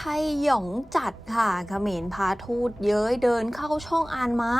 ไทยหยองจัดค่ะเขมรพาทูตเย้ยเดินเข้าช่องอานม้า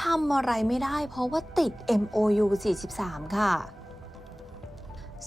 ทำอะไรไม่ได้เพราะว่าติด MOU 43 ค่ะ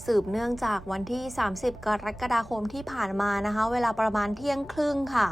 สืบเนื่องจากวันที่ 30 กรกฎาคมที่ผ่านมานะคะ เวลาประมาณเที่ยงครึ่งค่ะ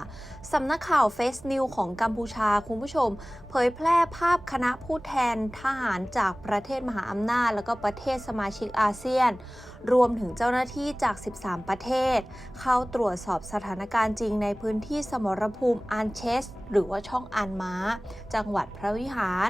สำนักข่าวเฟสนิวของกัมพูชาคุณผู้ชม เผยแพร่ภาพคณะผู้แทนทหารจากประเทศมหาอำนาจ แล้วก็ประเทศสมาชิกอาเซียน รวมถึงเจ้าหน้าที่จาก 13 ประเทศ เข้าตรวจสอบสถานการณ์จริงในพื้นที่สมรภูมิอันเชส หรือว่าช่องอันม้า จังหวัดพระวิหาร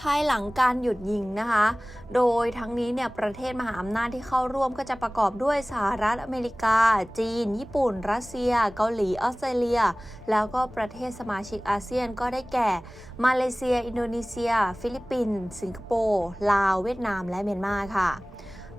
ภายหลังการหยุดยิงนะคะ โดยทั้งนี้เนี่ยประเทศมหาอำนาจที่เข้าร่วมก็จะประกอบด้วยสหรัฐอเมริกา จีน ญี่ปุ่น รัสเซีย เกาหลี ออสเตรเลีย แล้วก็ประเทศสมาชิกอาเซียนก็ได้แก่ มาเลเซีย อินโดนีเซีย ฟิลิปปินส์ สิงคโปร์ ลาว เวียดนาม และเมียนมาค่ะ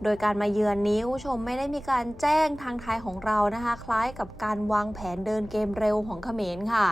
โดยการมาเยือนนี้คุณผู้ชมไม่ได้มีการแจ้งทางไทยของเรานะคะ คล้ายกับการวางแผนเดินเกมเร็วของเขมรค่ะ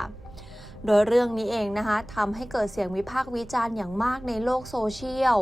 โดยเรื่องนี้เองนะคะทำให้เกิดเสียงวิพากษ์วิจารณ์อย่างมากในโลกโซเชียล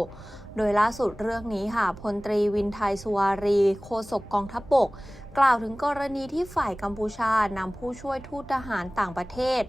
โดยล่าสุดเรื่องนี้ค่ะพลตรีวินไทยสุวารี โฆษกกองทัพบก กล่าวถึงกรณีที่ฝ่ายกัมพูชานำผู้ช่วยทูตทหารต่างประเทศ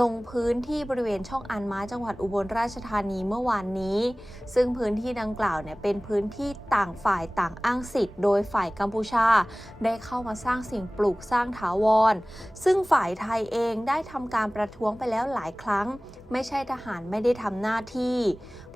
ลงพื้นที่บริเวณช่องอันมาจังหวัดอุบลราชธานีเมื่อวานนี้ ซึ่งพื้นที่ดังกล่าวเนี่ยเป็นพื้นที่ต่างฝ่ายต่างอ้างสิทธิ์โดยฝ่ายกัมพูชา ได้เข้ามาสร้างสิ่งปลูกสร้างถาวร ซึ่งฝ่ายไทยเองได้ทำการประท้วงไปแล้วหลายครั้ง ไม่ใช่ทหารไม่ได้ทำหน้าที่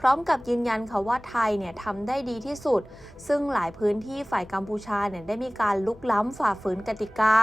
พร้อมกับยืนยันค่ะว่าไทยเนี่ยทำได้ดีที่สุด ซึ่งหลายพื้นที่ฝ่ายกัมพูชาเนี่ยได้มีการลุกล้ำฝ่าฝืนกติกา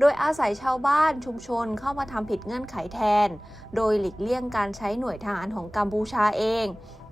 โดยอาศัยชาวบ้านชุมชนเข้ามาทำผิดเงื่อนไขแทน โดยหลีกเลี่ยงการใช้หน่วยทหารของกัมพูชาเอง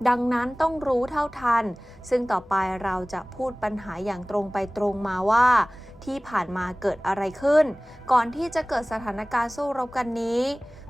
ดังนั้นต้องรู้เท่าทัน ซึ่งต่อไปเราจะพูดปัญหาอย่างตรงไปตรงมาว่า ที่ผ่านมาเกิดอะไรขึ้น ก่อนที่จะเกิดสถานการณ์สู้รบกันนี้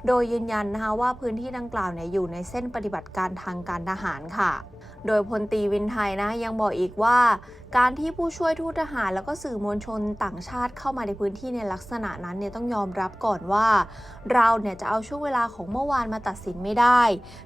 โดยยืนยันนะคะว่าพื้นที่ดังกล่าวเนี่ยอยู่ในเส้นปฏิบัติการทางการทหารค่ะ โดยพลตีวินไทยนะยังบอกอีกว่า การที่ผู้ช่วยทูตทหารแล้วก็สื่อมวลชนต่างชาติเข้ามาในพื้นที่ในลักษณะนั้นเนี่ยต้องยอมรับก่อนว่า เราเนี่ยจะเอาช่วงเวลาของเมื่อวานมาตัดสินไม่ได้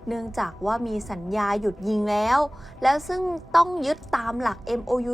เนื่องจากว่ามีสัญญาหยุดยิงแล้ว แล้วซึ่งต้องยึดตามหลัก MOU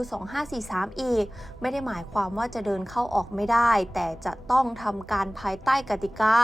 2543 อีก ไม่ได้หมายความว่าจะเดินเข้าออกไม่ได้ แต่จะต้องทำการภายใต้กติกา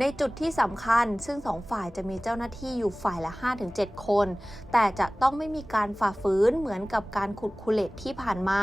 ในจุดที่สำคัญ ซึ่งสองฝ่ายจะมีเจ้าหน้าที่อยู่ฝ่ายละ 5-7 คน แต่จะต้องไม่มีการฝ่าฝืนเหมือนกับการขุดคูเลตที่ผ่านมา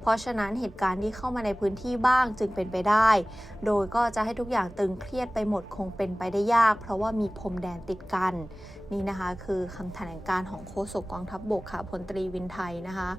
เพราะฉะนั้นเหตุการณ์ที่เข้ามาในพื้นที่บ้างจึงเป็นไปได้ โดยก็จะให้ทุกอย่างตึงเครียดไปหมดคงเป็นไปได้ยาก เพราะว่ามีพรมแดนติดกัน นี่นะคะ คือคำแถลงการของโฆษกกองทัพบบกค่ะพลตรีวินไทยนะคะ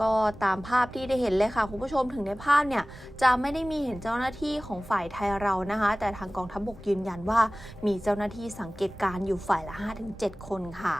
ก็ตามภาพที่ได้เห็นเลยค่ะ คุณผู้ชมถึงในภาพเนี่ย จะไม่ได้มีเห็นเจ้าหน้าที่ของฝ่ายไทยเรานะคะ แต่ทางกองทัพบบกยืนยันว่า มีเจ้าหน้าที่สังเกตการณ์อยู่ฝ่ายละ 5-7 คนค่ะ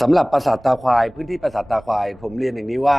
สำหรับปราสาทตาควาย พื้นที่ปราสาทตาควาย ผมเรียนอย่างนี้ว่า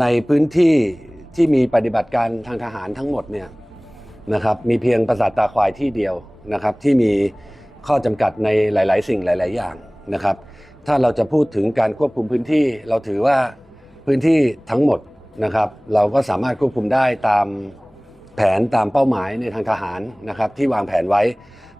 ในพื้นที่ที่มีปฏิบัติการทางทหารทั้งหมดเนี่ยนะครับมีเพียงปราสาทตาควายที่เดียวนะครับ ที่มีข้อจำกัดในหลาย ๆ สิ่งหลาย ๆ อย่างนะครับ ถ้าเราจะพูดถึงการควบคุมพื้นที่ เราถือว่าพื้นที่ทั้งหมดนะครับ เราก็สามารถควบคุมได้ตามแผนตามเป้าหมายในทางทหารนะครับ ที่วางแผนไว้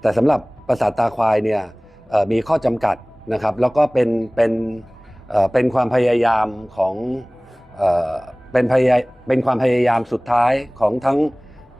แต่สำหรับปราสาทตาควายเนี่ยมีข้อจำกัด นะครับแล้วก็เป็นเป็นเป็นความพยายามของเอ่อเป็นพยายเป็นความพยายามสุดท้ายของทั้ง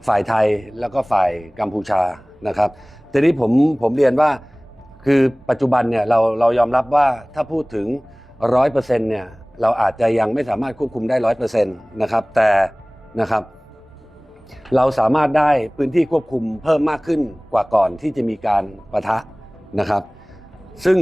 ฝ่ายไทยแล้วก็ฝ่ายกัมพูชานะครับทีนี้ผมผมเรียนว่าคือปัจจุบันเนี่ยเราเรายอมรับว่าถ้าพูดถึงร้อยเปอร์เซ็นต์เนี่ยเราอาจจะยังไม่สามารถควบคุมได้ร้อยเปอร์เซ็นต์นะครับแต่นะครับเราสามารถได้พื้นที่ควบคุมเพิ่มมากขึ้นกว่าก่อนที่จะมีการประทะนะครับ ซึ่ง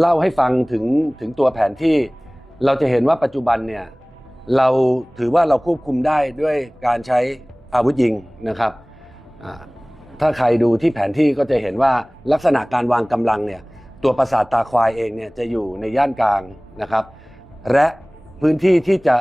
เล่าให้ฟังถึงถึงตัวแผนที่ เราจะเห็นว่าปัจจุบันเนี่ยเราถือว่าเราควบคุมได้ด้วยการใช้อาวุธยิงนะครับถ้าใครดูที่แผนที่ก็จะเห็นว่าลักษณะการวางกำลังเนี่ยตัวปราสาทตาควายเองเนี่ยจะอยู่ในย่านกลางนะครับ และพื้นที่ที่จะ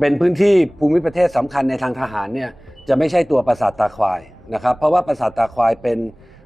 เป็นพื้นที่ภูมิประเทศสำคัญในทางทหารเนี่ยจะไม่ใช่ตัวปราสาทตาควายนะครับ เพราะว่าปราสาทตาควายเป็น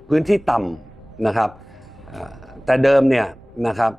พื้นที่ต่ำนะครับ แต่เดิมเนี่ยนะครับ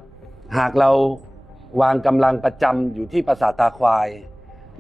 หากเราวางกำลังประจำอยู่ที่ปราสาทตาควาย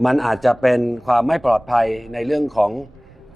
มันอาจจะเป็นความไม่ปลอดภัยในเรื่องของ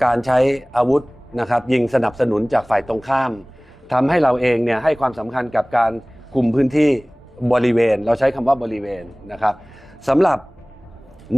การใช้อาวุธนะครับยิงสนับสนุนจากฝ่ายตรงข้ามทำให้เราเองเนี่ยให้ความสำคัญกับการคุมพื้นที่บริเวณ เราใช้คำว่าบริเวณนะครับสำหรับ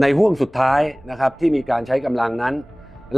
ในห่วงสุดท้ายนะครับที่มีการใช้กำลังนั้น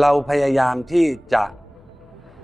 เราพยายามที่จะ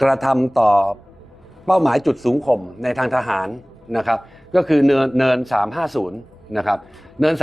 กระทำต่อ เป้าหมายจุดสูงข่มในทางทหารนะครับ ก็คือเนินเนิน 350 นะครับ เนิน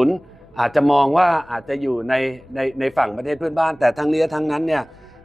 350 อาจจะมองว่าอาจจะอยู่ในในในฝั่งประเทศเพื่อนบ้าน แต่ทั้งนี้ทั้งนั้นเนี่ย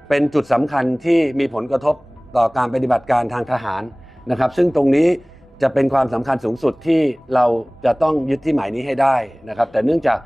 เป็นจุดสำคัญที่มีผลกระทบต่อการปฏิบัติการทางทหารนะครับ ซึ่งตรงนี้จะเป็นความสำคัญสูงสุดที่เราจะต้องยึดที่หมายนี้ให้ได้นะครับ แต่เนื่องจาก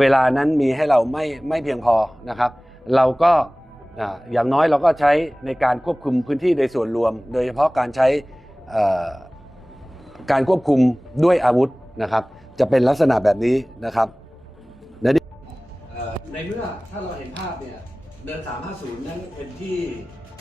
เวลานั้นมีให้เราไม่ไม่เพียงพอนะครับ เราก็ อย่างน้อยเราก็ใช้ในการควบคุมพื้นที่โดยส่วนรวม โดยเฉพาะการใช้การควบคุมด้วยอาวุธนะครับ จะเป็นลักษณะแบบนี้นะครับในเมื่อถ้าเราเห็นภาพเนี่ยเนิน 350 นั้นเป็นที่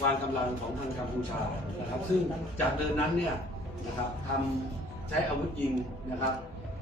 วางกำลังของทางกัมพูชานะครับ ซึ่งจากเนินนั้นเนี่ยนะครับทำใช้อาวุธยิงนะครับ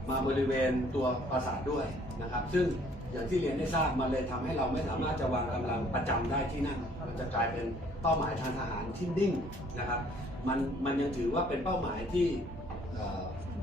มาบริเวณตัวปราสาทด้วยนะครับ ซึ่ง อย่างที่เรียนได้ทราบมาเลยทำให้เราไม่สามารถจะวางกำลังประจำได้ที่นั่นมันจะกลายเป็นเป้าหมายทางทหารที่นิ่งนะครับมันมันยังถือว่าเป็นเป้าหมายที่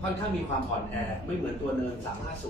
ค่อนข้างมีความอ่อนแอไม่เหมือนตัวเนิน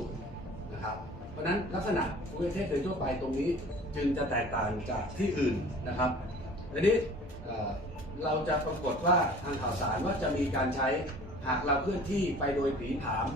350 นะครับ เพราะฉะนั้นลักษณะภูมิประเทศโดยทั่วไปตรงนี้จึงจะแตกต่างจากที่อื่นนะครับทีนี้เอ่อเราจะปรากฏว่าทางข่าวสารว่าจะมีการใช้หากเราเคลื่อนที่ไปโดยผีผาม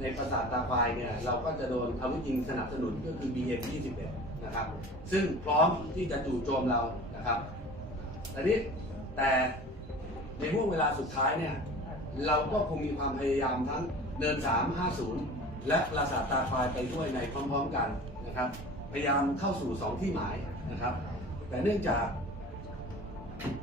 ในปราสาทตาควายเนี่ยเราก็จะโดนอาวุธยิงสนับสนุนก็คือ BM 21นะครับ ซึ่งพร้อมที่จะจู่โจมเรานะครับแต่นี้แต่ในห่วงเวลาสุดท้ายเนี่ยเราก็คงมีความพยายามทั้งเนิน 350 และปราสาทตาควายไปด้วยในพร้อมๆกันนะครับ พยายามเข้าสู่ 2 ที่หมายนะครับ แต่เนื่องจาก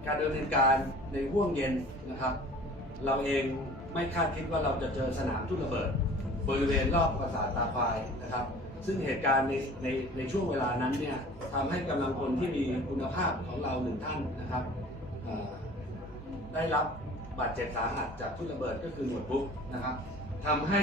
การดำเนินการในห่วงเย็นนะครับ เราเองไม่คาดคิดว่าเราจะเจอสนามทุ่นระเบิด บริเวณรอบปราสาทตาควายนะครับ ซึ่งเหตุการณ์ในในในช่วงเวลานั้นเนี่ยทำให้กำลังพลที่มีคุณภาพของเราหนึ่งท่านนะครับได้รับบาดเจ็บสาหัสจากทุ่นระเบิดก็คือหมวดบุ๊กนะครับทำให้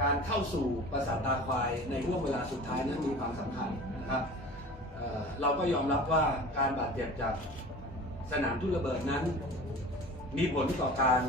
การเข้าสู่ปราสาทตาควายในช่วงเวลาสุดท้ายนั้นมีความสำคัญนะครับเเราก็ยอมรับว่าการบาดเจ็บจากสนามทุ่นระเบิดนั้น มีผลต่อการ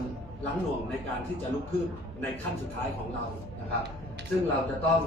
ลังหน่วงในการที่จะลุกขึ้นในขั้นสุดท้ายของเรานะครับ ซึ่งเราจะต้อง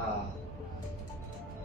อ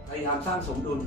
พยายามสร้างสมดุล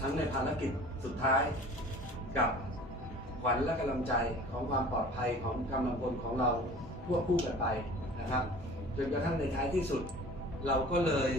ทั้งในภารกิจสุดท้ายกับขวัญและกำลังใจของความปลอดภัยของกำลังพลของเราควบคู่กันไปนะครับจนกระทั่งในท้ายที่สุด เราก็เลย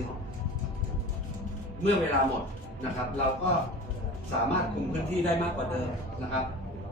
เมื่อเวลาหมดนะครับ เราก็สามารถคุมพื้นที่ได้มากกว่าเดิมนะครับ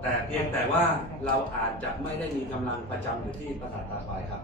แต่เพียงแต่ว่าเราอาจจะไม่ได้มีกำลังประจำอยู่ที่ปราสาทตาควายครับ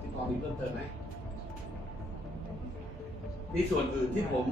พี่ปอมีเพิ่มเติมไหมมีส่วนอื่นที่ผม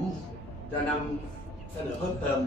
จะนำเสนอเพิ่มเติม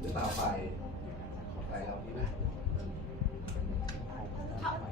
หรือเปล่าไปขอไปเราดีไหม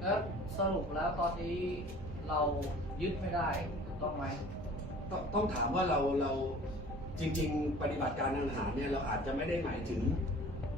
แล้วสรุปแล้วตอนนี้เรายึดไม่ได้ถูกต้องไหม ต้องต้องถามว่าเราเรา จริง ๆ ปฏิบัติการทางทหารเนี่ยเราอาจจะไม่ได้หมายถึง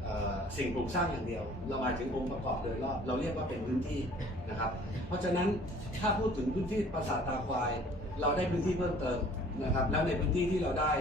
เอ่อสิ่งปลูกสร้างอย่างเดียว เราหมายถึงองค์ประกอบโดยรอบเราเรียกว่าเป็นพื้นที่นะครับ เพราะฉะนั้นถ้าพูดถึงพื้นที่ปราสาทตาควาย เราได้พื้นที่เพิ่มเติมนะครับ แล้วในพื้นที่ที่เราได้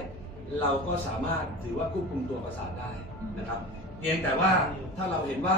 เราก็สามารถถือว่าควบคุมตัวปราสาทได้นะครับเพียงแต่ว่าถ้าเราเห็นว่า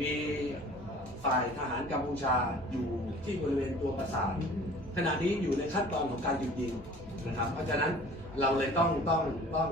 มีฝ่ายทหารกัมพูชาอยู่ที่บริเวณตัวปราสาทขณะนี้อยู่ในขั้นตอนของการหยุดยิง นะครับ เพราะฉะนั้นเราเลยต้องต้องต้อง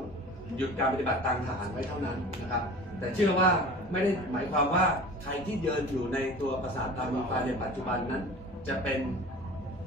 หยุดการปฏิบัติทางทหารไว้เท่านั้นนะครับ แต่เชื่อว่าไม่ได้หมายความว่าใครที่เดินอยู่ในตัวปราสาทตามีฟาในปัจจุบันนั้น จะเป็น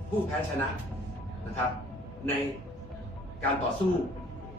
ผู้แพ้ชนะนะครับ ในการต่อสู้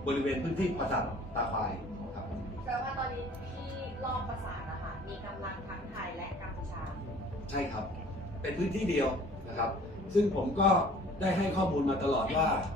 บริเวณพื้นที่ปราสาทตาควายครับแปลว่าตอนนี้ที่รอบประสานนะคะมีกำลังทั้งไทยและกัมพูชา ใช่ครับ เป็นพื้นที่เดียวนะครับ ซึ่งผมก็ได้ให้ข้อมูลมาตลอดว่าเอ่อ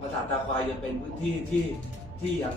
ปราสาทตาควายยังเป็นพื้นที่ที่ที่ยัง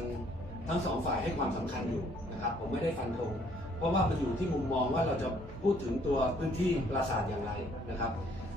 ทั้งสองฝ่ายให้ความสำคัญอยู่นะครับ ผมไม่ได้ฟันธงเพราะว่ามันอยู่ที่มุมมองว่าเราจะพูดถึงตัวพื้นที่ปราสาทอย่างไรนะครับ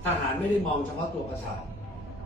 ทหารไม่ได้มองเฉพาะตัวปราสาท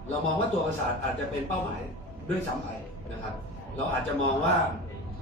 เรามองว่าตัวปราสาทอาจจะเป็นเป้าหมายด้วยซ้ำไปนะครับ เราอาจจะมองว่า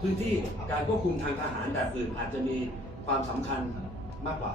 พื้นที่การควบคุมทางทหารแบบอื่นอาจจะมีความสำคัญมากกว่า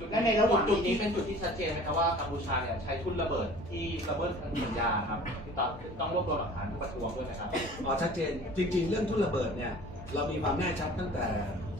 จุดนั้นในระหว่างจุดนี้เป็นจุดที่ชัดเจนไหมครับว่ากัมพูชาเนี่ยใช้ทุ่นระเบิดที่ระเบิดทางสัญญาครับที่ต้องต้องรวบรวมหลักฐานประท้วงด้วยนะครับอ๋อชัดเจนจริง ๆ เรื่องทุ่นระเบิดเนี่ยเรามีความแน่ชัดตั้งแต่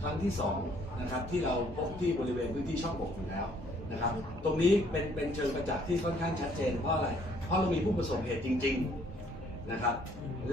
ครั้งที่สองนะครับที่เราพบที่บริเวณพื้นที่ช่องบกอยู่แล้วนะครับตรงนี้เป็นเป็นเชิงประจักษ์ที่ค่อนข้างชัดเจนเพราะอะไร เพราะเรามีผู้ประสบเหตุจริง ๆนะครับ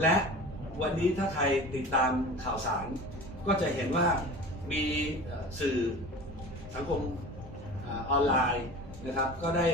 และวันนี้ถ้าใครติดตามข่าวสาร ก็จะเห็นว่ามีเอ่อสื่อสังคม ออนไลน์นะครับก็ได้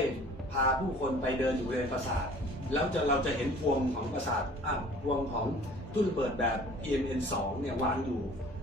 พาผู้คนไปเดินอยู่บริเวณปราสาท แล้วจะเราจะเห็นพวงของปราสาทอะพวงของตู้ระเบิดแบบ EMN 2เนี่ยวางอยู่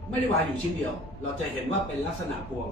ไม่ได้วางอยู่ชิ้นเดียว เราจะเห็นว่าเป็นลักษณะพวง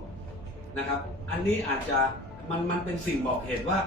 นะครับ อันนี้อาจจะมันมันเป็นสิ่งบอกเหตุว่า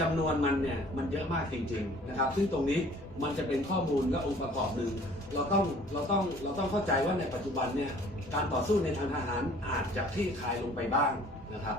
จำนวนมันเนี่ยมันเยอะมากจริงๆนะครับ ซึ่งตรงนี้มันจะเป็นข้อมูลและองค์ประกอบหนึ่งเราต้องเราต้องเราต้องเข้าใจว่าในปัจจุบันเนี่ยการต่อสู้ในทางทหารอาจจะคลี่คลายลงไปบ้างนะครับ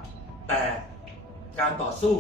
แต่การต่อสู้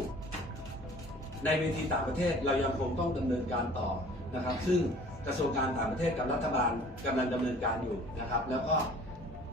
ในเวทีต่างประเทศเรายังคงต้องดำเนินการต่อนะครับ ซึ่งกระทรวงการต่างประเทศกับรัฐบาลกำลังดำเนินการอยู่นะครับ แล้วก็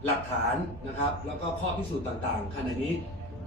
หลักฐานนะครับ แล้วก็ข้อพิสูจน์ต่างๆขณะนี้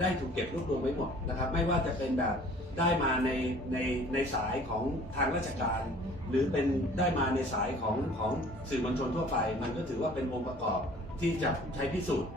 ได้ถูกเก็บรวบรวมไว้หมดนะครับ ไม่ว่าจะเป็นแบบได้มาในในในสายของทางราชการ หรือเป็นได้มาในสายของของสื่อมวลชนทั่วไป มันก็ถือว่าเป็นองค์ประกอบที่จะใช้พิสูจน์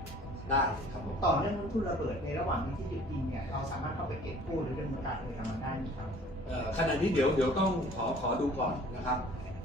ได้ครับผมต่อเนื่องเรื่องทุนระเบิดในระหว่างที่หยุดยิงเนี่ยเราสามารถเข้าไปเก็บกู้หรือดำเนินการอะไรกับมันได้ไหมครับเอ่อขณะนี้เดี๋ยวเดี๋ยวต้องขอขอดูก่อนนะครับ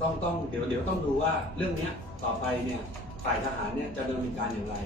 ต้องต้องเดี๋ยวเดี๋ยวต้องดูว่าเรื่องเนี้ยต่อไปเนี่ยฝ่ายทหารเนี่ยจะดำเนินการอย่างไร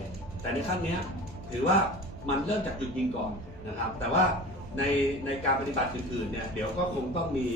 แต่ในขั้นเนี้ยถือว่ามันเริ่มจากหยุดยิงก่อนนะครับ แต่ว่าในในการปฏิบัติอื่นๆเนี่ยเดี๋ยวก็คงต้องมี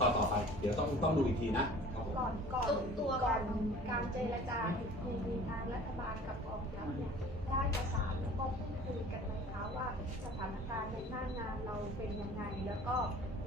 ต่อต่อไป เดี๋ยวต้องต้องดูอีกทีนะครับผม ก่อนก่อนตัวตัวก่อนการการเจรจามีมีทางรัฐบาลกับกองทัพเนี่ยได้ประสานแล้วก็พูดคุยกันไหมคะว่าสถานการณ์ในหน้างานเราเป็นยังไงแล้วก็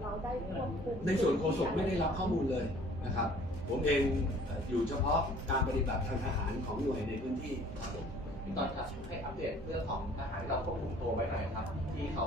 เราได้ควบคุมในส่วนโฆษกไม่ได้รับข้อมูลเลยนะครับ ผมเองเอ่ออยู่เฉพาะการปฏิบัติทางทหารของหน่วยในพื้นที่ครับผมพี่ตอนครับให้อัปเดตเรื่องของทหารที่เราควบคุมตัวไว้หน่อยครับ ที่เขา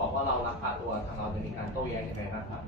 บอกว่าเราลักพาตัวทางเราจะมีการโต้แย้งยังไงบ้างครับ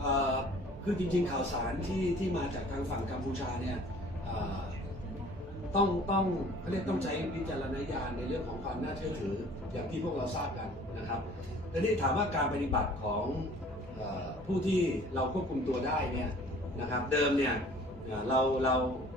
เอ่อ คือจริง ๆ ข่าวสารที่ที่มาจากทางฝั่งกัมพูชาเนี่ยต้องต้องเขาเรียกต้องใช้วิจารณญาณในเรื่องของความน่าเชื่อถืออย่างที่พวกเราทราบกันนะครับแต่นี่ถามว่าการปฏิบัติของผู้ที่เราควบคุมตัวได้เนี่ยนะครับเดิมเนี่ยเราเรา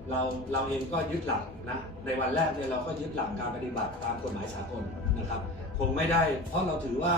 เราเราเองก็ยึดหลักนะในวันแรกเนี่ยเราก็ยึดหลักการปฏิบัติตามกฎหมายสากลนะครับ คงไม่ได้ เพราะเราถือว่า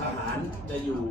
ทหารจะอยู่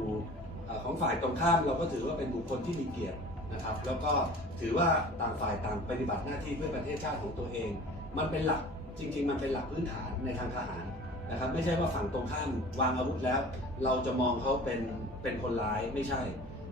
ของฝ่ายตรงข้ามเราก็ถือว่าเป็นบุคคลที่มีเกียรตินะครับ แล้วก็ถือว่าต่างฝ่ายต่างปฏิบัติหน้าที่เพื่อประเทศชาติของตัวเอง มันเป็นหลักจริง ๆ มันเป็นหลักพื้นฐานในทางทหารนะครับ ไม่ใช่ว่าฝั่งตรงข้ามวางอาวุธแล้ว เราจะมองเขาเป็นเป็นคนร้ายไม่ใช่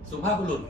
สุภาพบุรุษ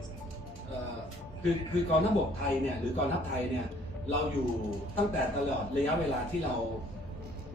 คือคือกองทัพบกไทยเนี่ยหรือกองทัพไทยเนี่ยเราอยู่ตั้งแต่ตลอดระยะเวลาที่เรา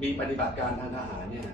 มีปฏิบัติการทางทหารเนี่ย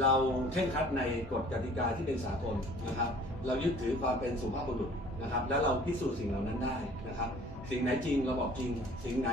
เราเคร่งครัดในกฎกติกาที่เป็นสากลนะครับ เรายึดถือความเป็นสุภาพบุรุษนะครับ แล้วเราพิสูจน์สิ่งเหล่านั้นได้นะครับ สิ่งไหนจริงเราบอกจริง สิ่งไหน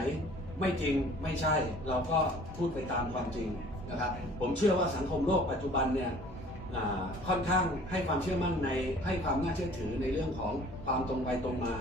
ไม่จริงไม่ใช่ เราก็พูดไปตามความจริงนะครับ ผมเชื่อว่าสังคมโลกปัจจุบันเนี่ยค่อนข้างให้ความเชื่อมั่นในให้ความน่าเชื่อถือในเรื่องของความตรงไปตรงมา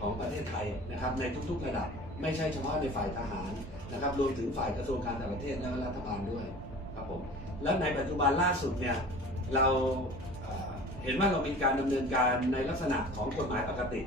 ของประเทศไทยนะครับ ในทุกๆระดับไม่ใช่เฉพาะในฝ่ายทหารนะครับรวมถึงฝ่ายกระทรวงการต่างประเทศและรัฐบาลด้วยครับผมและในปัจจุบันล่าสุดเนี่ยเรา เห็นว่าเรามีการดำเนินการในลักษณะของกฎหมายปกติ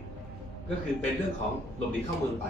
ก็คือเป็นเรื่องของหลบหนีเข้าเมืองไป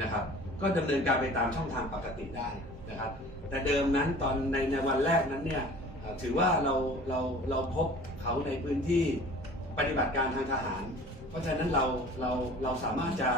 นะครับ ก็ดำเนินการไปตามช่องทางปกติได้นะครับ แต่เดิมนั้นตอนในในวันแรกนั้นเนี่ยถือว่าเราเราเราพบเขาในพื้นที่ปฏิบัติการทางทหาร เพราะฉะนั้นเราเราเราสามารถจะ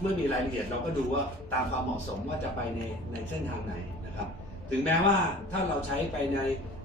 เมื่อมีรายละเอียดเราก็ดูว่าตามความเหมาะสมว่าจะไปในในเส้นทางไหนนะครับ ถึงแม้ว่าถ้าเราใช้ไปใน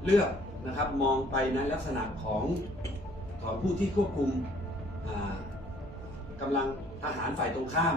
เลือกนะครับมองไปในลักษณะของ ของผู้ที่ควบคุมอ่ากำลังทหารฝ่ายตรงข้าม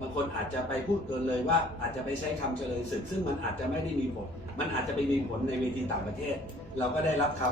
บางคนอาจจะไปพูดเกินเลยว่าอาจจะไปใช้คำเจริญศึก ซึ่งมันอาจจะไม่ได้มีผล มันอาจจะไปมีผลในเวทีต่างประเทศ เราก็ได้รับค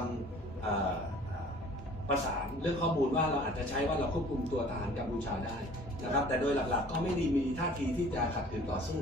ำประสานเรื่องข้อมูลว่าเราอาจจะใช้ว่าเราควบคุมตัวทหารกัมพูชาได้นะครับ แต่โดยหลักๆ ก็ไม่ได้มีท่าทีที่จะขัดขืนต่อสู้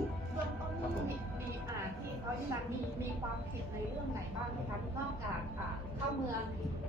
เบื้องต้นมี มีอ่าที่นั้นมีมีความผิดในเรื่องไหนบ้างไหมคะนอกจากเข้าเมือง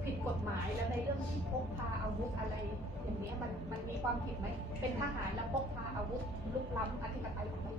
ผิดกฎหมายแล้วในเรื่องที่พกพาอาวุธอะไรอย่างนี้มันมันมีความผิดไหมเป็นทหารแล้วพกพาอาวุธลุกล้ำอธิปไตยของเรา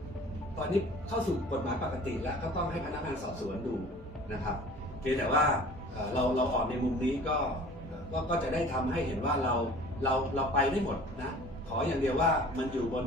ตอนนี้เข้าสู่กฎหมายปกติแล้วก็ต้องให้พนักงานสอบสวนดูนะครับเพียงแต่ว่าเราเราออกในมุมนี้ก็ก็ก็จะได้ทำให้เห็นว่าเราเราเราไปได้หมดนะขออย่างเดียวว่ามันอยู่บน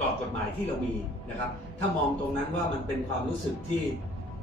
กรอบกฎหมายที่เรามีนะครับ ถ้ามองตรงนั้นว่ามันเป็นความรู้สึกที่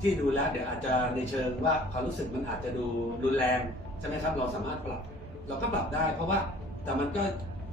ที่ดูแล้วเดี๋ยวอาจจะในเชิงว่าความรู้สึกมันอาจจะดูรุนแรงใช่ไหมครับ เราสามารถปรับ เราก็ปรับได้ เพราะว่าแต่มันก็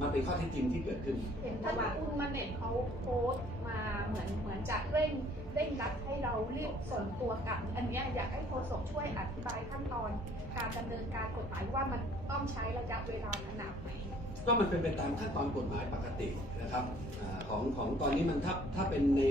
มันเป็นข้อเท็จจริงที่เกิดขึ้น เห็นท่านคุณมาเน็ตเขาโพสต์มาเหมือนเหมือนจะเร่ง เร่งรัดให้เรารีบส่งตัวกลับ อันนี้อยากให้โฆษกช่วยอธิบายขั้นตอน การดำเนินการกฎหมายว่ามันต้องใช้ระยะเวลาขนาดไหนก็มันเป็นไปตามขั้นตอนกฎหมายปกตินะครับของของตอนนี้มันถ้าถ้าเป็นใน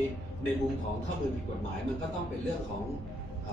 ในมุมของข้อมูลผิดกฎหมาย มันก็ต้องเป็นเรื่องของ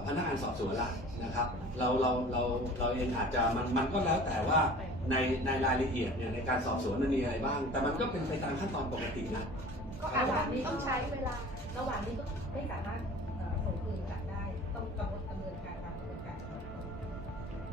พนักงานสอบสวนละนะครับเราเราเราเราเองอาจจะมันมันก็แล้วแต่ว่าในในรายละเอียดเนี่ยในการสอบสวนมันมีอะไรบ้าง แต่มันก็เป็นไปตามขั้นตอนปกตินะ ก็อาจจะต้องใช้เวลา ระหว่างนี้ก็ไม่สามารถเอ่อส่งคืนกลับได้ ต้องกำหนดดำเนินการตามกระบวนการ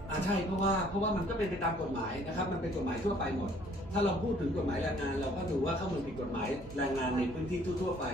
อ่าใช่เพราะว่าเพราะว่ามันก็เป็นไปตามกฎหมายนะครับ มันเป็นกฎหมายทั่วไปหมด ถ้าเราพูดถึงกฎหมายแรงงาน เราก็ดูว่าข้อมูลผิดกฎหมายแรงงานในพื้นที่ทั่วๆไป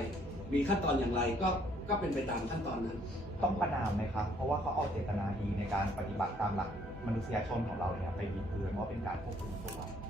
มีขั้นตอนอย่างไรก็ก็เป็นไปตามขั้นตอนนั้น ต้องประนามไหมครับ เพราะว่าเขาเอาเจตนาดีในการปฏิบัติตามหลักมนุษยชนของเราเนี่ยไปบิดเบือนว่าเป็นการควบคุมตัวอ่า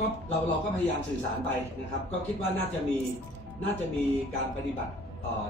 ก็เราเราก็พยายามสื่อสารไปนะครับ ก็คิดว่าน่าจะมีน่าจะมีการปฏิบัติ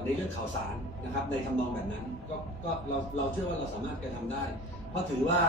ในเรื่องข่าวสารนะครับในทำนองแบบนั้นก็ก็เราเราเชื่อว่าเราสามารถกระทำได้ เพราะถือว่า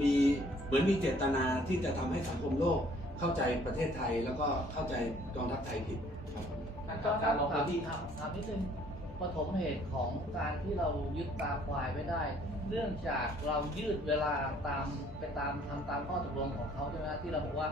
มีเหมือนมีเจตนาที่จะทำให้สังคมโลกเข้าใจประเทศไทยแล้วก็เข้าใจกองทัพไทยผิดครับการการลงพื้นที่ถามถามนิดนึงปฐมเหตุของการที่เรายึดตาควายไว้ได้ เนื่องจากเรายืดเวลาตามไปตามทำตามข้อตกลงของเขาใช่ไหมที่เราบอกว่า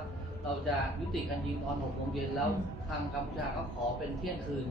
เราจะยุติการยิงตอนหกโมงเย็นแล้วทางกัมพูชาก็ขอเป็นเที่ยงคืน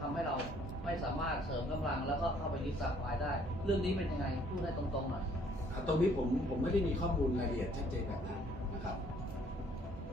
ทำให้เราไม่สามารถเสริมกำลังแล้วก็เข้าไปยึดตาควายได้ เรื่องนี้เป็นยังไงพูดให้ตรงๆหน่อยอ่าตรงนี้ผมผมไม่ได้มีข้อมูลรายละเอียดชัดเจนแบบนั้นนะครับ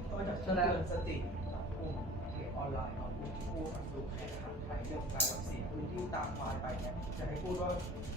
ก็จะเตือนสติสังคมเกี่ยวออนไลน์เนาะผู้ผู้ทำดูแข่งขันไทยเรื่องการวัคซีนพื้นที่ตามควายไปเนี่ยจะให้พูดว่า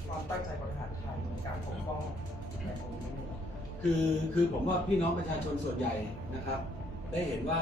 ความตั้งใจของทหารไทยในการปกป้องแต่ตรงนี้เนี่ย คือคือผมว่าพี่น้องประชาชนส่วนใหญ่นะครับ ได้เห็นว่า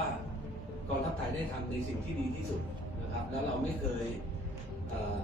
กองทัพไทยได้ทำในสิ่งที่ดีที่สุดนะครับ แล้วเราไม่เคยเอ่อ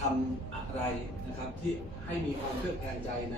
ทำอะไรนะครับที่ให้มีความเครือบแคลงใจใน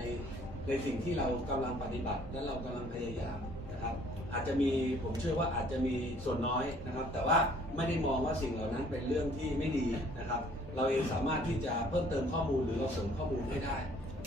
ในสิ่งที่เรากำลังปฏิบัติ และเรากำลังพยายามนะครับ อาจจะมีผมเชื่อว่าอาจจะมีส่วนน้อยนะครับ แต่ว่าไม่ได้มองว่าสิ่งเหล่านั้นเป็นเรื่องที่ไม่ดีนะครับ เราเองสามารถที่จะเพิ่มเติมข้อมูลหรือเราเสริมข้อมูลให้ได้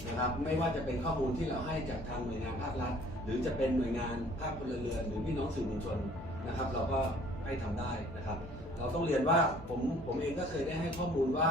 นะครับไม่ว่าจะเป็นข้อมูลที่เราให้จากทางหน่วยงานภาครัฐ หรือจะเป็นหน่วยงานภาคพลเรือนหรือพี่น้องสื่อมวลชนนะครับ เราก็ให้ทำได้นะครับ เราต้องเรียนว่าผมผมเองก็เคยได้ให้ข้อมูลว่า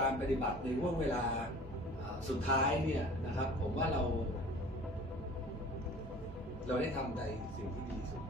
การปฏิบัติในห่วงเวลาอ่าสุดท้ายเนี่ยนะครับ ผมว่าเรา เราได้ทำในสิ่งที่ดีที่สุด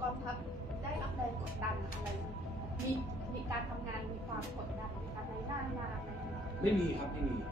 กองทัพได้รับแรงกดดันอะไรมีมีการทำงานมีความกดดันในการในหน้างานอะไรอย่างเงี้ยไม่มีครับไม่มีครับผม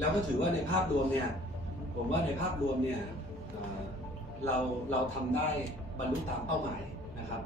แล้วก็ถือว่าในภาพรวมเนี่ยผมว่าในภาพรวมเนี่ยเอ่อเราเราทำได้บรรลุตามเป้าหมายนะครับ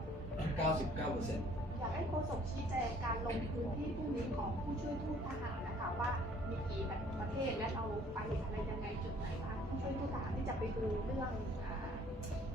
99%อยากให้โฆษกชี้แจงการลงพื้นที่พรุ่งนี้ของผู้ช่วยทูตทหารนะคะว่ามีกี่ประเทศและเราไปอะไรยังไงจุดไหนบ้างผู้ช่วยทูตทหารที่จะไปดูเรื่องอา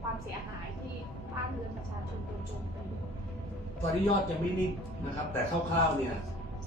ความเสียหายที่บ้านเรือนประชาชนโดนโจมตีตอนนี้ยอดยังไม่นิ่งนะครับ แต่คร่าวๆเนี่ย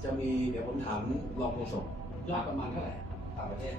จะมีเดี๋ยวผมถามรองโฆษกยอดประมาณเท่าไหร่ต่างประเทศ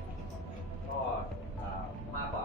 ก็อ่ามากกว่า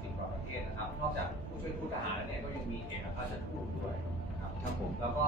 สิบกว่าประเทศนะครับ นอกจากผู้ช่วยผู้ทหารแล้วเนี่ยก็ยังมีเอกอัครราชทูตด้วยนะครับครับผมแล้วก็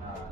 อ่า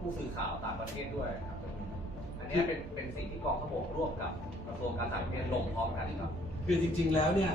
ผู้สื่อข่าวต่างประเทศด้วยครับอันเนี้ยเป็นเป็นสิ่งที่กองทัพบกร่วมกับกระทรวงการต่างประเทศลงพร้อมกันครับ คือจริง ๆ แล้วเนี่ย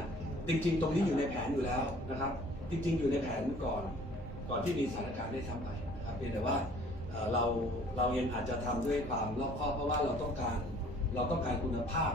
จริง ๆ ตรงนี้อยู่ในแผนอยู่แล้วนะครับ จริง ๆ อยู่ในแผนก่อน ก่อนที่มีสถานการณ์ได้ทำไปนะครับเพียงแต่ว่าเอ่อเราเราเองอาจจะทำด้วยความรอบคอบเพราะว่าเราต้องการ เราต้องการคุณภาพ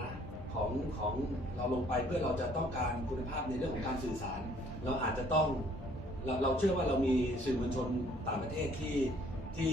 นะของของเราลงไปเพื่อเราจะต้องการคุณภาพในเรื่องของการสื่อสาร เราอาจจะต้องเราเราเชื่อว่าเรามีสื่อมวลชนต่างประเทศที่ที่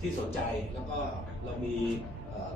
ที่สนใจแล้วก็เรามี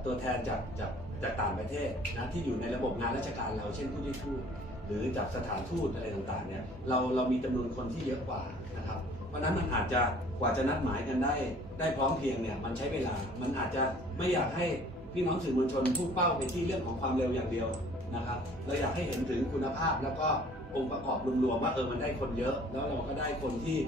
ตัวแทนจากจากจากต่างประเทศนะที่อยู่ในระบบงานราชการเราเช่นผู้ที่ทูตหรือจากสถานทูตอะไรต่างๆเนี่ยเราเรามีจำนวนคนที่เยอะกว่านะครับเพราะนั้นมันอาจจะกว่าจะนัดหมายกันได้ ได้พร้อมเพียงเนี่ยมันใช้เวลา มันอาจจะไม่อยากให้ พี่น้องสื่อมวลชนพุ่งเป้าไปที่เรื่องของความเร็วอย่างเดียวนะครับเราอยากให้เห็นถึงคุณภาพแล้วก็องค์ประกอบรวมๆว่าเออมันได้คนเยอะ แล้วเราก็ได้คนที่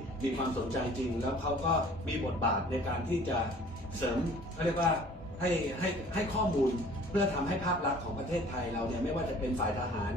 มีความสนใจจริง แล้วเขาก็มีบทบาทในการที่จะเสริมเขาเรียกว่าให้ให้ให้ข้อมูลเพื่อทำให้ภาพลักษณ์ของประเทศไทยเราเนี่ยไม่ว่าจะเป็นฝ่ายทหาร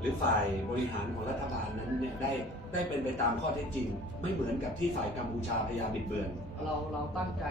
หรือฝ่ายบริหารของรัฐบาลนั้นเนี่ยได้ได้เป็นไปตามข้อเท็จจริง ไม่เหมือนกับที่ฝ่ายกัมพูชาพยายามบิดเบือน เราเราตั้งใจ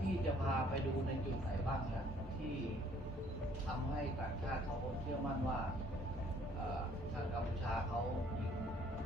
ที่จะพาไปดูในจุดไหนบ้างนะที่ ทำให้ต่างชาติเขาเชื่อมั่นว่าทางกัมพูชาเขายิง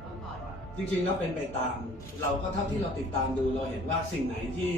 ต้นต่อว่าจริงๆแล้วเป็นไปตาม เราก็เท่าที่เราติดตามดูเราเห็นว่าสิ่งไหนที่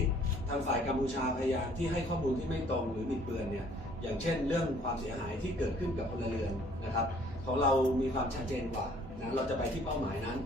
ทางฝ่ายกัมพูชาพยายามที่ให้ข้อมูลที่ไม่ตรงหรือบิดเบือนเนี่ยอย่างเช่น เรื่องความเสียหายที่เกิดขึ้นกับพลเรือนนะครับของเรามีความชัดเจนกว่านะเราจะไปที่เป้าหมายนั้น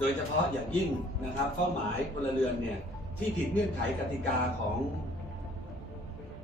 โดยเฉพาะอย่างยิ่งนะครับเป้าหมายพลเรือนเนี่ยที่ผิดเงื่อนไขกติกาของ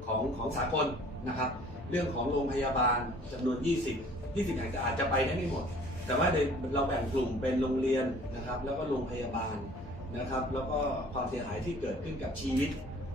ของของสากลนะครับ เรื่องของโรงพยาบาลจำนวน 20 20แห่งจะอาจจะไปได้ไม่หมด แต่ว่าในเราแบ่งกลุ่มเป็นโรงเรียนนะครับ แล้วก็โรงพยาบาลนะครับ แล้วก็ความเสียหายที่เกิดขึ้นกับชีวิต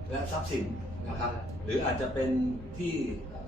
และทรัพย์สินนะครับ หรืออาจจะเป็นที่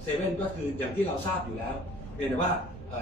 เซเว่นก็คืออย่างที่เราทราบอยู่แล้วเพียงแต่ว่า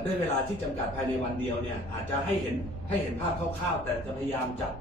ด้วยเวลาที่จำกัดภายในวันเดียวเนี่ยอาจจะให้เห็นให้เห็นภาพคร่าวๆ แต่จะพยายามจับ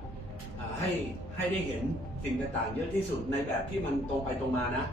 ให้ให้ได้เห็นสิ่งต่างๆ เยอะที่สุดในแบบที่มันตรงไปตรงมานะ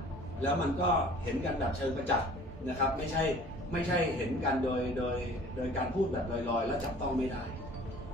แล้วมันก็เห็นกันแบบเชิงประจักษ์ นะครับ ไม่ใช่ไม่ใช่เห็นกันโดยโดยโดยการพูดแบบลอยๆ แล้วจับต้องไม่ได้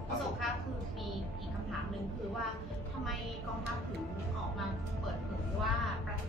ครับส่งค่ะคือมีอีกคำถามหนึ่งคือว่าทำไมกองทัพถึงออกมาเปิดเผยว่า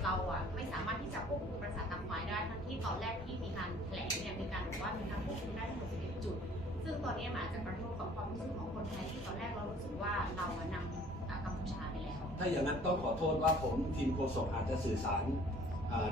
เราอะไม่สามารถที่จะควบคุมประสาทตาควายได้ทั้งที่ตอนแรกที่มีการแถลงเนี่ยมีการบอกว่ามีการควบคุมได้ทั้งหมด11จุด ซึ่งตอนนี้มันอาจจะกระทบกับความรู้สึกของคนไทยที่ตอนแรกเรารู้สึกว่าเราอะนำอ่ากัมพูชาไปแล้ว ถ้าอย่างนั้นต้องขอโทษว่าผมทีมโฆษกอาจจะสื่อสารอ่า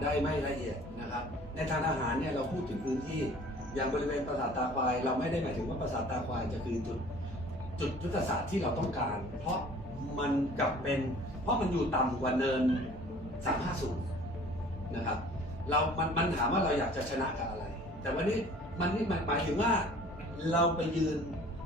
ได้ไม่ละเอียดนะครับ ในทางอาหารเนี่ยเราพูดถึงพื้นที่อย่างบริเวณปราสาทตาควาย เราไม่ได้หมายถึงว่าปราสาทตาควายจะคือจุดจุดยุทธศาสตร์ที่เราต้องการ เพราะมันกลับเป็น เพราะมันอยู่ต่ำกว่าเนิน 350 นะครับ เรา มัน มันถามว่าเราอยากจะชนะกับอะไร แต่วันนี้มันนี่หมายถึงว่าเราไปยืน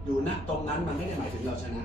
อยู่ณตรงนั้นมันไม่ได้หมายถึงเราชนะ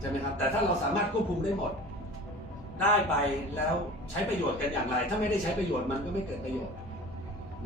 ใช่ไหมครับ แต่ถ้าเราสามารถควบคุมได้หมด ได้ไปแล้วใช้ประโยชน์กันอย่างไร ถ้าไม่ได้ใช้ประโยชน์มันก็ไม่เกิดประโยชน์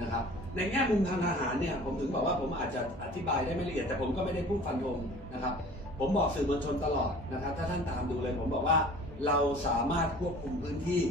นะครับ ในแง่มุมทางทหารเนี่ยผมถึงบอกว่าผมอาจจะอธิบายได้ไม่ละเอียดแต่ผมก็ไม่ได้พูดฟันธงนะครับ ผมบอกสื่อมวลชนตลอดนะครับ ถ้าท่านตามดูเลย ผมบอกว่าเราสามารถควบคุมพื้นที่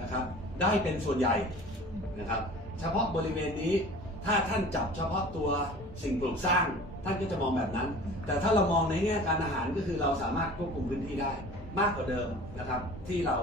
นะครับ ได้เป็นส่วนใหญ่นะครับ เฉพาะบริเวณนี้ถ้าท่านจับเฉพาะตัวสิ่งปลูกสร้าง ท่านก็จะมองแบบนั้น แต่ถ้าเรามองในแง่การอาหารก็คือเราสามารถควบคุมพื้นที่ได้ มากกว่าเดิมนะครับ ที่เรา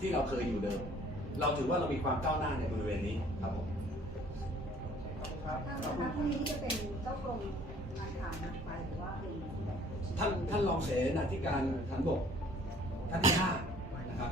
ที่เราเคยอยู่เดิม เราถือว่าเรามีความก้าวหน้าในบริเวณนี้ครับผมขอบคุณครับทางคณะพรุ่งนี้จะเป็นเจ้ากรมอาคารไปหรือว่าเป็นที่ไหนท่านท่านรองเสนาธิการฐานบกท่านที่ห้านะครับ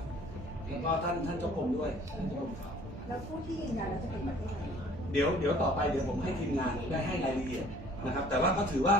แล้วก็ท่านท่านเจ้ากรมด้วยท่านเจ้ากรมข่าวแล้วผู้ที่ยืนยันแล้วจะเป็นประเทศไหนเดี๋ยวเดี๋ยวต่อไปเดี๋ยวผมให้ทีมงานได้ให้รายละเอียดนะครับ แต่ว่าก็ถือว่า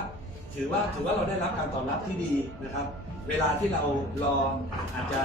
ถือว่าถือว่าเราได้รับการตอบรับที่ดีนะครับ เวลาที่เรารออาจจะ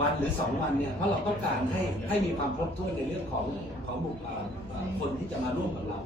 วันหรือสองวันเนี่ยเพราะเราต้องการให้ให้มีความครบถ้วนในเรื่องของของบุคเอ่อเอ่อคนที่จะมาร่วมกับเรา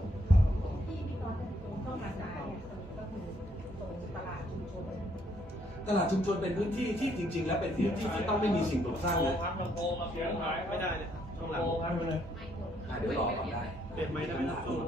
ที่พี่น้องตรงเข้ามาได้เนี่ยก็คือตรงตลาดชุมชนตลาดชุมชนเป็นพื้นที่ที่จริง ๆ แล้วเป็นพื้นที่ที่ต้องไม่มีสิ่งปลูกสร้างนะเสียงหายไม่ได้เลยช่องหลังไม่ควรอะเดี๋ยวรอก่อนได้เปลี่ยนไม้ได้ไหมครับฮัลโหล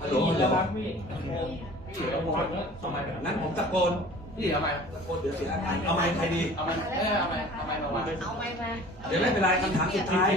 ฮัลโหล พี่เดี๋ยวผมทำไมงั้นผมตะโกนพี่เอาไหมตะโกนเดี๋ยวเสียอาการเอาไมค์ใครดีเอาไหมเอ้ยเอาไหมเอาไหมเอาไหมเอาไปมาเดี๋ยวไม่เป็นไรคำถามสุดท้าย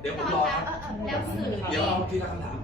เดี๋ยวผมรอครับแล้วสื่อเดี๋ยวเอาทีละคำถาม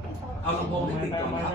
เอาลำโพงให้ติดก่อนครับ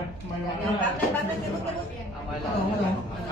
เดี๋ยวแป๊บนึงแป๊บนึงแป๊บนึงเอาไว้เรา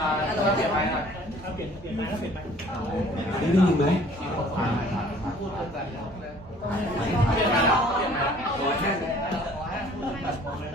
อ่าเปลี่ยนไม้หน่อยอันนี้ได้ยินไหมพูดเรื่องการเมืองเลยเปลี่ยนไม้แล้วเปลี่ยนไม้แล้วรอแค่ไหนขอให้พูดแบบผมเลย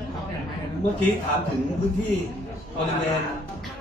เมื่อกี้ถามถึงพื้นที่ บริเวณ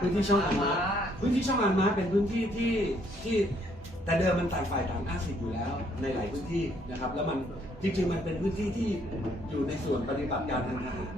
พื้นที่ช่องอันม้าพื้นที่ช่องอันม้าเป็นพื้นที่ที่ที่แต่เดิมมันต่างฝ่ายต่างอ้างสิทธิ์อยู่แล้วในหลายพื้นที่นะครับ แล้วมันจริงๆมันเป็นพื้นที่ที่อยู่ในส่วนปฏิบัติการทางทหาร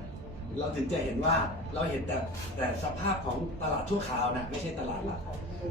เราถึงจะเห็นว่าเราเห็นแต่แต่สภาพของตลาดชั่วคราวนะไม่ใช่ตลาดหลัก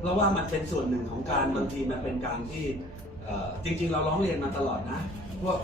เพราะว่ามันเป็นส่วนหนึ่งของการบางทีมันเป็นการที่เอ่อจริง ๆ เราร้องเรียนมาตลอดนะพวก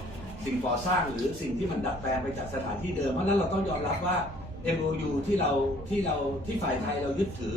สิ่งก่อสร้างหรือสิ่งที่มันดัดแปลงไปจากสถานที่เดิมเพราะฉะนั้นเราต้องยอมรับว่า MOU ที่เราที่เราที่ฝ่ายไทยเรายึดถือ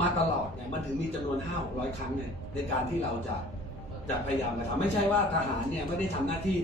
มาตลอดเนี่ยมันถึงมีจำนวน 5 6 0 0 ครั้งเนี่ยในการที่เราจะจะพยายามกระทำไม่ใช่ว่าทหารเนี่ยไม่ได้ทำหน้าที่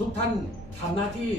ทุกท่านทำหน้าที่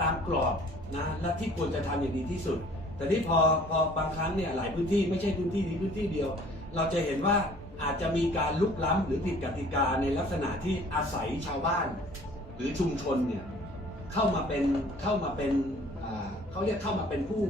ตามกรอบนะและที่ควรจะทำอย่างดีที่สุด แต่ที่พอพอบางครั้งเนี่ยหลายพื้นที่ไม่ใช่พื้นที่นี้พื้นที่เดียว เราจะเห็นว่าอาจจะมีการลุกล้ำหรือผิดกติกาในลักษณะที่อาศัยชาวบ้าน หรือชุมชนเนี่ยเข้ามาเป็นเข้ามาเป็นอ่า เขาเรียกเข้ามาเป็นผู้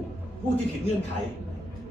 ผู้ที่ผิดเงื่อนไข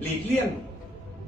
หลีกเลี่ยง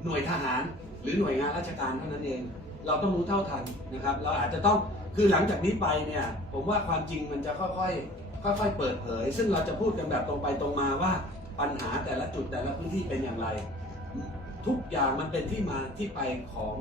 หน่วยทหาร หรือหน่วยงานราชการเท่านั้นเอง เราต้องรู้เท่าทันนะครับ เราอาจจะต้องคือหลังจากนี้ไปเนี่ย ผมว่าความจริงมันจะค่อยๆค่อยๆเปิดเผย ซึ่งเราจะพูดกันแบบตรงไปตรงมาว่าปัญหาแต่ละจุดแต่ละพื้นที่เป็นอย่างไร ทุกอย่างมันเป็นที่มาที่ไปของ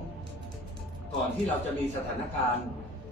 ก่อนที่เราจะมีสถานการณ์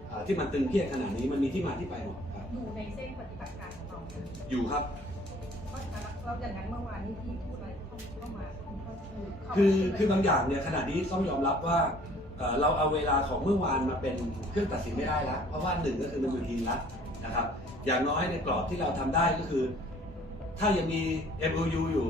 เอ่อที่มันตึงเครียดขนาดนี้มันมีที่มาที่ไปหมดครับอยู่ในเส้นปฏิบัติการของเราเนี่ยอยู่ครับ เพราะฉะนั้นเราอย่างนั้นเมื่อวานนี้ที่พูดอะไรเข้ามาคือคือบางอย่างเนี่ยขณะนี้ต้องยอมรับว่าเอ่อเราเอาเวลาของเมื่อวานมาเป็นเครื่องตัดสินไม่ได้แล้วเพราะว่าหนึ่งก็คือมันอยู่ทีมละนะครับอย่างน้อยในกรอบที่เราทำได้ก็คือ ถ้ายังมี MOU อยู่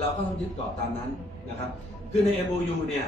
เราก็ต้องยึดกรอบตามนั้นนะครับ คือใน MOU เนี่ย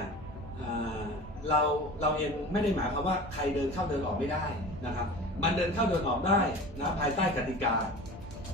อ่าเราเราเองไม่ได้หมายความว่าใครเดินเข้าเดินออกไม่ได้นะครับ มันเดินเข้าเดินออกได้นะภายใต้กติกา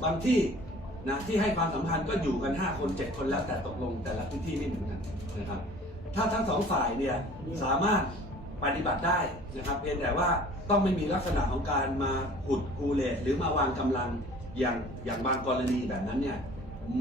บางที่ นะที่ให้ความสำคัญก็อยู่กัน 5 คน 7 คนแล้วแต่ตกลงแต่ละพื้นที่ไม่เหมือนกันนะครับ ถ้าทั้งสองฝ่ายเนี่ยสามารถปฏิบัติได้นะครับเพียงแต่ว่าต้องไม่มีลักษณะของการมาขุดกูเลตหรือมาวางกำลังอย่างอย่างบางกรณีแบบนั้นเนี่ย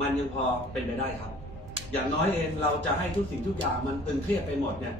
มันยังพอเป็นไปได้ครับ อย่างน้อยเองเราจะให้ทุกสิ่งทุกอย่างมันตึงเครียดไปหมดเนี่ย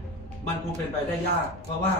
มันคงเป็นไปได้ยาก เพราะว่า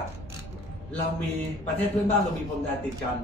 เรามีประเทศเพื่อนบ้านเรามีพรมแดนติดกัน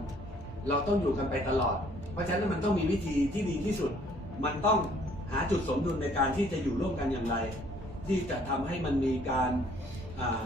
เราต้องอยู่กันไปตลอด เพราะฉะนั้นมันต้องมีวิธีที่ดีที่สุด มันต้องหาจุดสมดุลในการที่จะอยู่ร่วมกันอย่างไร ที่จะทำให้มันมีการ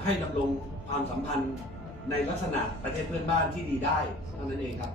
ให้ดำรงความสัมพันธ์ในลักษณะประเทศเพื่อนบ้านที่ดีได้เท่านั้นเองครับ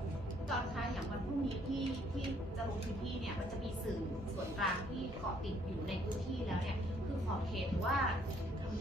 ตอนคะอย่างวันพรุ่งนี้ที่ที่จะลงพื้นที่เนี่ยมันจะมีสื่อส่วนกลางที่เกาะติดอยู่ในพื้นที่แล้วเนี่ยคือขอบเขตหรือว่า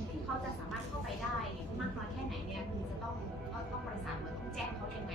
ที่เขาจะสามารถเข้าไปได้มากน้อยแค่ไหนเนี่ยคือจะต้องต้องต้องประสานหรือต้องแจ้งเขายังไง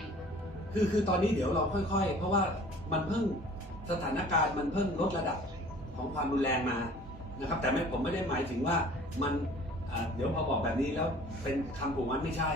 คือคือตอนนี้เดี๋ยวเราค่อย ๆ เพราะว่ามันเพิ่งสถานการณ์มันเพิ่งลดระดับของความรุนแรงมานะครับ แต่ไม่ผมไม่ได้หมายถึงว่ามันเดี๋ยวพอบอกแบบนี้แล้วเป็นคำผูกมัดไม่ใช่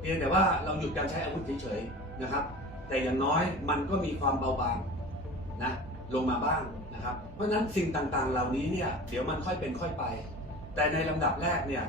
เพียงแต่ว่าเราหยุดการใช้อาวุธเฉยๆนะครับ แต่อย่างน้อยมันก็มีความเบาบางนะลงมาบ้างนะครับ เพราะฉะนั้นสิ่งต่างๆ เหล่านี้เนี่ยเดี๋ยวมันค่อยเป็นค่อยไป แต่ในลำดับแรกเนี่ย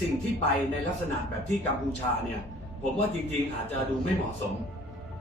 สิ่งที่ไปในลักษณะแบบที่กัมพูชาเนี่ยผมว่าจริงๆ อาจจะดูไม่เหมาะสม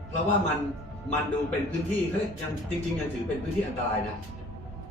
เพราะว่ามันมันดูเป็นพื้นที่เขาเรียกยังจริง ๆ ยังถือเป็นพื้นที่อันตรายนะ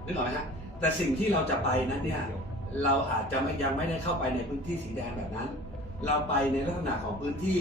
นึกออกไหมฮะแต่สิ่งที่เราจะไปนั้นเนี่ยเราอาจจะไม่ยังไม่ได้เข้าไปในพื้นที่สีแดงแบบนั้น เราไปในลักษณะของพื้นที่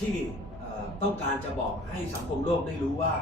ที่ต้องการจะบอกให้สังคมโลกได้รู้ว่า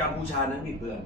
กัมพูชานั้นบิดเบือน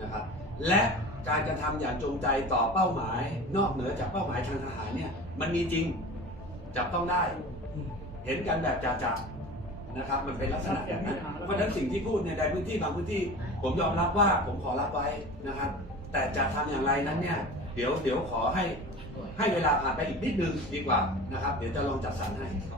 นะครับและการกระทำอย่างจงใจต่อเป้าหมาย นอกเหนือจากเป้าหมายทางทหารเนี่ยมันมีจริงจับต้องได้ เห็นกันแบบจ่าๆ นะครับมันเป็นลักษณะอย่างนั้นเพราะฉะนั้นสิ่งที่พูดในใดพื้นที่บางพื้นที่ ผมยอมรับว่าผมขอรับไว้นะครับ แต่จะทำอย่างไรนั้นเนี่ยเดี๋ยวเดี๋ยวขอให้ให้เวลาผ่านไปอีกนิดนึงดีกว่านะครับ เดี๋ยวจะลองจัดสรรให้ขอบคุณ